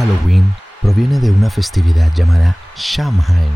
Halloween proviene de una festividad llamada Samhain,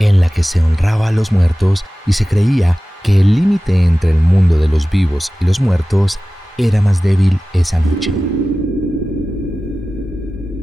en la que se honraba a los muertos y se creía que el límite entre el mundo de los vivos y los muertos era más débil esa noche.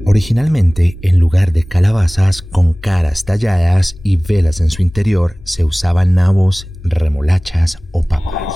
Originalmente, en lugar de calabazas con caras talladas y velas en su interior, se usaban nabos, remolachas o papas.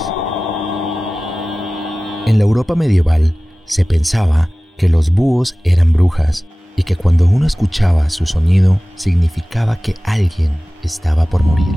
En la Europa medieval, se pensaba que los búhos eran brujas y que cuando uno escuchaba su sonido significaba que alguien estaba por morir.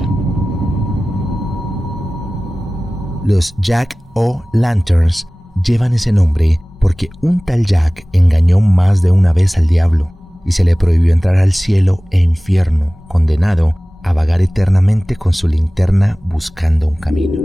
Los Jack o Lanterns llevan ese nombre porque un tal Jack engañó más de una vez al diablo y se le prohibió entrar al cielo e infierno, condenado a vagar eternamente con su linterna buscando un camino.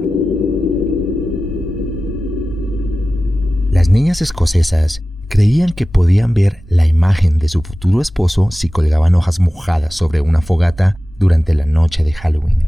Las niñas escocesas creían que podían ver la imagen de su futuro esposo si colgaban hojas mojadas sobre una fogata durante la noche de Halloween.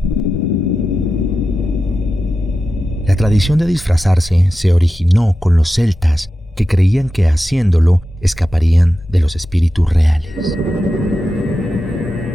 La tradición de disfrazarse se originó con los celtas que creían que haciéndolo escaparían de los espíritus reales.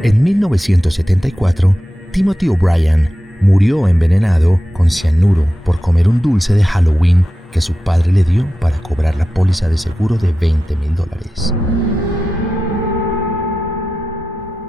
En 1974, Timothy O'Brien murió envenenado con cianuro por comer un dulce de Halloween que su padre le dio para cobrar la póliza de seguro de 20 mil dólares.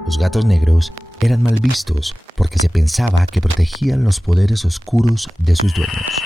Los gatos negros eran mal vistos porque se pensaba que protegían los poderes oscuros de sus dueños.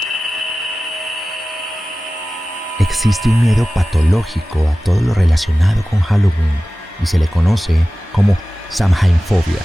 Existe un miedo patológico a todo lo relacionado con Halloween y se le conoce como Samhainfobia.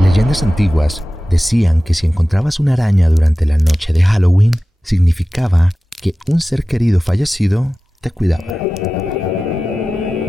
Leyendas antiguas decían que si encontrabas una araña durante la noche de Halloween, significaba que un ser querido fallecido te cuidaba.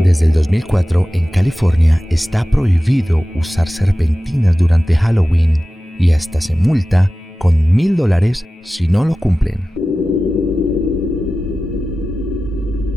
Desde el 2004 en California está prohibido usar serpentinas durante Halloween y hasta se multa con mil dólares si no lo cumplen.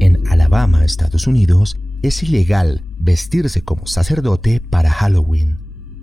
En Alabama, Estados Unidos, es ilegal vestirse como sacerdote para Halloween.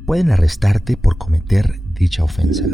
Pueden arrestarte por cometer dicha ofensa.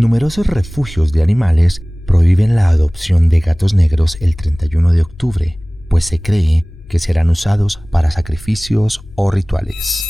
Numerosos refugios de animales prohíben la adopción de gatos negros el 31 de octubre, pues se cree que serán usados para sacrificios o rituales.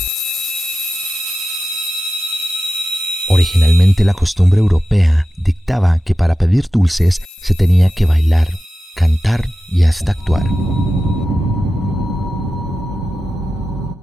Originalmente la costumbre europea dictaba que para pedir dulces se tenía que bailar, cantar y hasta actuar.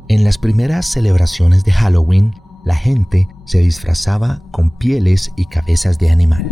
En las primeras celebraciones de Halloween, la gente se disfrazaba con pieles y cabezas de animal.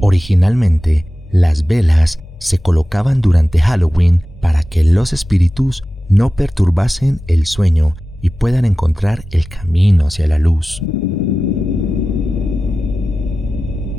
Originalmente, las velas se colocaban durante Halloween para que los espíritus no perturbasen el sueño y puedan encontrar el camino hacia la luz.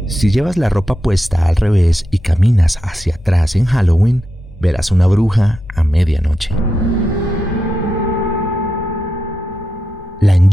Si llevas la ropa puesta al revés y caminas hacia atrás en Halloween, verás una bruja a medianoche.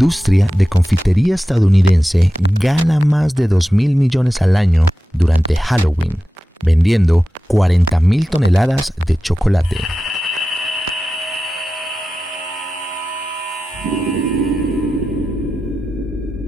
Industria de confitería estadounidense gana más de 2 mil millones al año durante Halloween, vendiendo 40 mil toneladas de chocolate.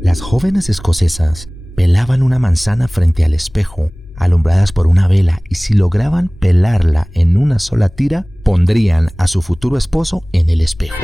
Las jóvenes escocesas pelaban una manzana frente al espejo, alumbradas por una vela, y si lograban pelarla en una sola tira, pondrían a su futuro esposo en el espejo.